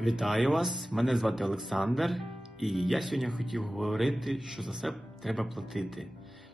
Вітаю вас! Мене звати Олександр, і я сьогодні хотів говорити, що за все треба платити,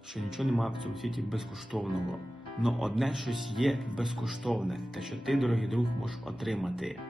що нічого немає в цьому світі безкоштовного. Но одне щось є безкоштовне, те, що ти, дорогий друг, можеш отримати.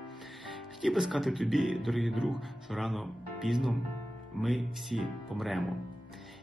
Хотів би сказати тобі, дорогий друг, що рано пізно ми всі помремо.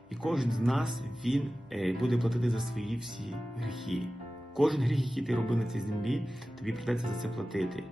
І кожен з нас він е, буде платити за свої всі гріхи. Кожен гріх, який ти робив на цій землі, тобі придеться за це платити.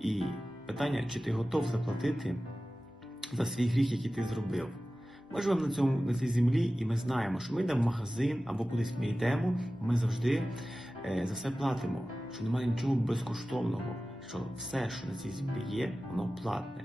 І питання, чи ти готов заплатити за свій гріх, який ти зробив. Ми живемо на цьому на цій землі, і ми знаємо, що ми йдемо в магазин або кудись ми йдемо, ми завжди е, за все платимо, що немає нічого безкоштовного, що все, що на цій землі є, воно платне.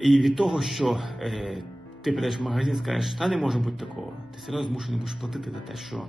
І від того, що е, ти прийдеш в магазин, скажеш, та не може бути такого, ти серйозно змушений будеш платити за те, що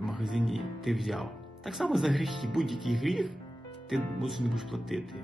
в магазині ти взяв. Так само за гріхи, будь-який гріх, ти не будеш платити.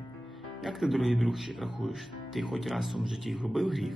Як ти, дорогий друг, рахуєш? Ти хоч раз в житті робив гріх?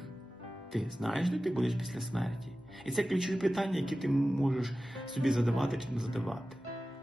Ти знаєш, де ти будеш після смерті? І це ключові питання, які ти можеш собі задавати чи не задавати.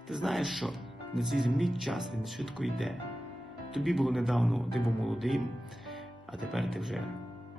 Ти знаєш, що на цій землі час він швидко йде. Тобі було недавно, ти був молодим, а тепер ти вже,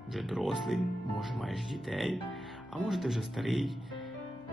вже дорослий, може маєш дітей, а може ти вже старий.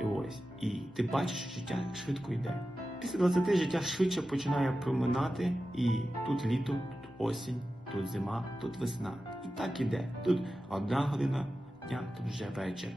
І ось. І ти бачиш, що життя швидко йде. Після 20 життя швидше починає проминати, і тут літо, осінь, тут зима, тут весна. І так іде. Тут одна година дня, тут вже вечір.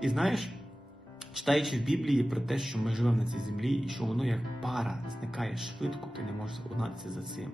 І знаєш, читаючи в Біблії про те, що ми живемо на цій землі, і що воно як пара зникає швидко, ти не можеш угнатися за цим.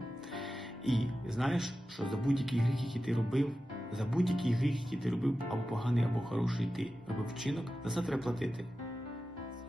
І знаєш, що за будь-який гріх, який ти робив, за будь-який гріх, який ти робив, або поганий, або хороший, ти робив вчинок, за це треба платити.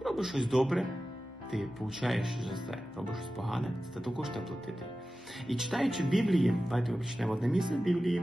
Робиш щось добре, ти получаєш за це, робиш щось погане, це також треба платити. І читаючи Біблії, давайте ми прочитаємо одне місце в Біблії,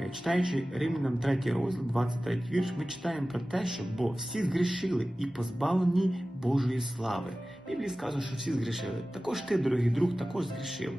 е, читаючи Римлянам 3 розділ, 23 вірш, ми читаємо про те, що бо всі згрішили і позбавлені Божої слави. Біблії сказано, що всі згрішили. Також ти, дорогий друг, також згрішив.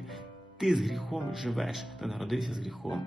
Ти з гріхом живеш, ти народився з гріхом.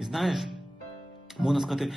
І знаєш, можна сказати,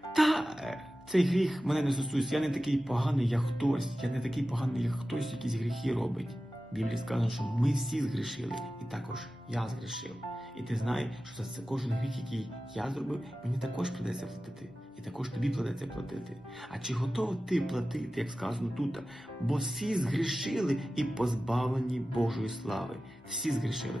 та е, цей гріх мене не стосується, я не такий поганий, як хтось, я не такий поганий, як хтось, якісь гріхи робить. В Біблії сказано, що ми всі згрішили, і також я згрішив. І ти знаєш, що за це кожен гріх, який я зробив, мені також придеться платити. Також тобі придеться платити. А чи готовий ти платити, як сказано тут? Бо всі згрішили і позбавлені Божої слави. Всі згрішили,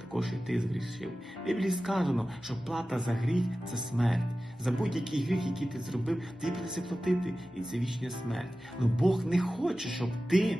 також і ти згрішив. В Біблії сказано, що плата за гріх це смерть. За будь-який гріх, який ти зробив, тобі придеться платити, і це вічна смерть. Але Бог не хоче, щоб ти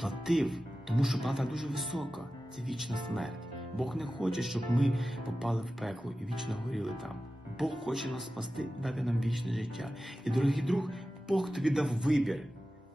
платив, тому що плата дуже висока. Це вічна смерть. Бог не хоче, щоб ми попали в пекло і вічно горіли там. Бог хоче нас спасти і дати нам вічне життя. І, дорогий друг, Бог тобі дав вибір.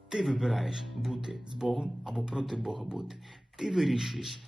Ти вибираєш бути з Богом або проти Бога бути. Ти вирішуєш,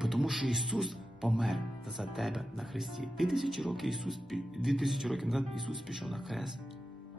бо тому що Ісус помер за тебе на хресті. Дві тисячі років Ісус дві тисячі років назад Ісус пішов на хрест,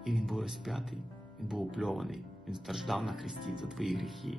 і Він був розп'ятий, Він був опльований, Він страждав на хресті за твої гріхи.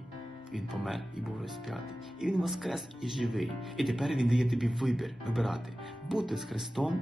Він помер і був розп'ятий. І він воскрес і живий. І тепер він дає тобі вибір вибирати бути з Христом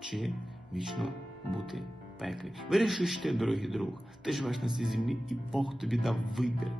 чи вічно бути в пеклі. Вирішуєш ти, дорогий друг, ти живеш на цій землі, і Бог тобі дав вибір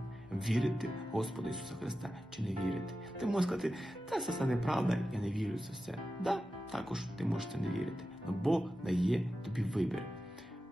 вірити в Господа Ісуса Христа чи не вірити. Ти можеш сказати, це все неправда, я не вірю в це все. Да, також ти можеш це не вірити. Але Бог дає тобі вибір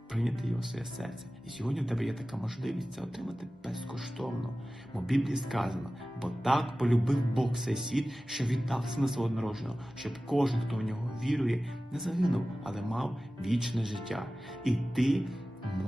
прийняти його в своє серце. І сьогодні у тебе є така можливість це отримати безкоштовно. Бо Біблії сказано, бо так полюбив Бог цей світ, що віддав сина свого народженого, щоб кожен, хто в нього вірує, не загинув, але мав вічне життя. І ти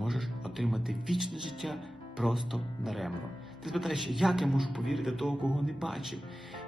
можеш отримати вічне життя просто даремно. Ти спитаєш, як я можу повірити того, кого не бачив?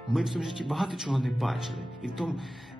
Ми в цьому житті багато чого не бачили, і в тому,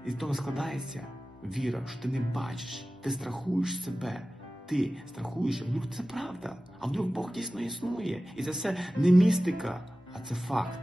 і в тому складається віра, що ти не бачиш, ти страхуєш себе. Ти страхуєш, а вдруг це правда, а вдруг Бог дійсно існує. І це все не містика, а це факт.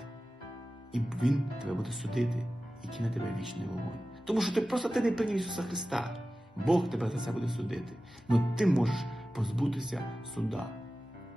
І Він тебе буде судити і кине тебе вічний вогонь. Тому що ти просто ти не прийняв Ісуса Христа. Бог тебе за це буде судити. Но ти можеш позбутися суда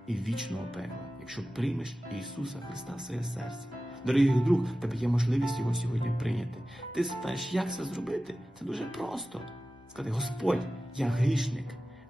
і вічного пекла, якщо приймеш Ісуса Христа в своє серце. Дорогий друг, тебе є можливість його сьогодні прийняти. Ти спитаєш, як це зробити? Це дуже просто. Сказати, Господь, я грішник.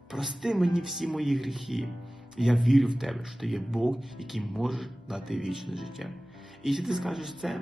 Прости мені всі мої гріхи. Я вірю в тебе, що ти є Бог, який може дати вічне життя. І якщо ти скажеш це,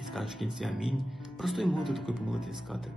і скажеш в кінці амінь, простою молитвою такою помолити і сказати,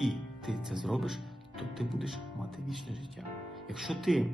і ти це зробиш, то ти будеш мати вічне життя. Якщо ти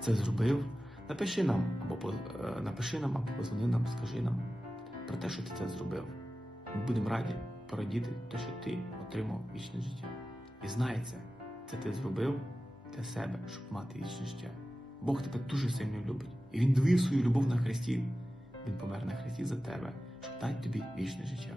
це зробив, напиши нам або е, напиши нам, або позвони нам, скажи нам про те, що ти це зробив. Ми будемо раді порадіти те, що ти отримав вічне життя. І знай це, це ти зробив для себе, щоб мати вічне життя. Бог тебе дуже сильно любить. І Він довів свою любов на Христі. Він помер на Христі за тебе, щоб дати тобі вічне життя.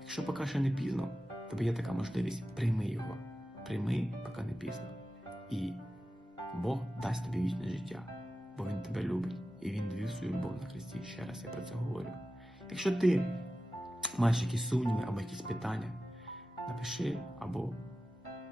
Якщо поки ще не пізно, тебе є така можливість, прийми його. Прийми, поки не пізно. І Бог дасть тобі вічне життя, бо Він тебе любить. І Він довів свою любов на Христі. Ще раз я про це говорю. Якщо ти маєш якісь сумніви або якісь питання, напиши або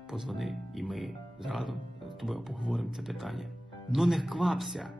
позвони, і ми зразу з тобою поговоримо це питання. Ну не квапся,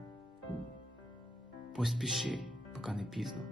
поспіши, поки не пізно.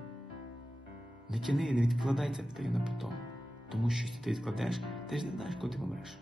Не тяни, не відкладай це твоє на потом. Тому що якщо ти відкладеш, ти ж не знаєш, коли ти помреш.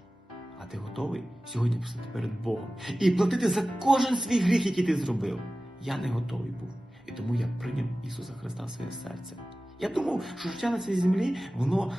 А ти готовий сьогодні постати перед Богом і платити за кожен свій гріх, який ти зробив. Я не готовий був. І тому я прийняв Ісуса Христа в своє серце. Я думав, що життя на цій землі, воно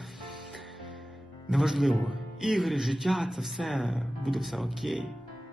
неважливо. Ігри, життя, це все буде все окей.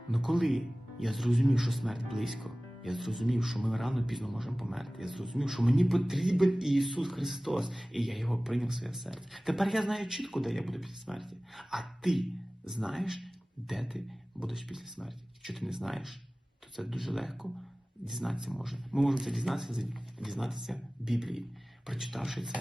Але коли я зрозумів, що смерть близько, я зрозумів, що ми рано пізно можемо померти. Я зрозумів, що мені потрібен Ісус Христос, і я його прийняв в своє серце. Тепер я знаю чітко, де я буду після смерті. А ти знаєш, де ти будеш після смерті. Якщо ти не знаєш, то це дуже легко дізнатися може. Ми можемо це дізнатися, дізнатися в Біблії. Прочитавши це,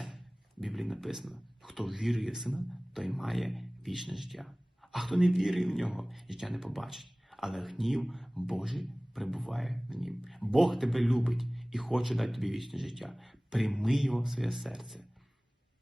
в Біблії написано: хто вірує в сина, той має вічне життя. А хто не вірує в нього, життя не побачить. Але гнів Божий перебуває в нім. Бог тебе любить і хоче дати тобі вічне життя. Прийми його в своє серце.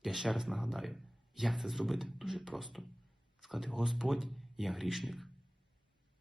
Я ще раз нагадаю, як це зробити? Дуже просто. Сказати, Господь, я грішник.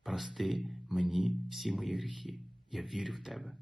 Прости мені всі мої гріхи. Я вірю в тебе.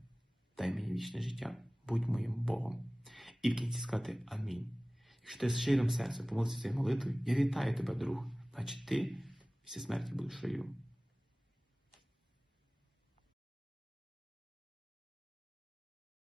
Дай мені вічне життя. Будь моїм Богом. І в кінці сказати Амінь. Якщо ти з щирим серцем помолився цією молитвою, я вітаю тебе, друг. Значить, ти після смерті будеш в раю.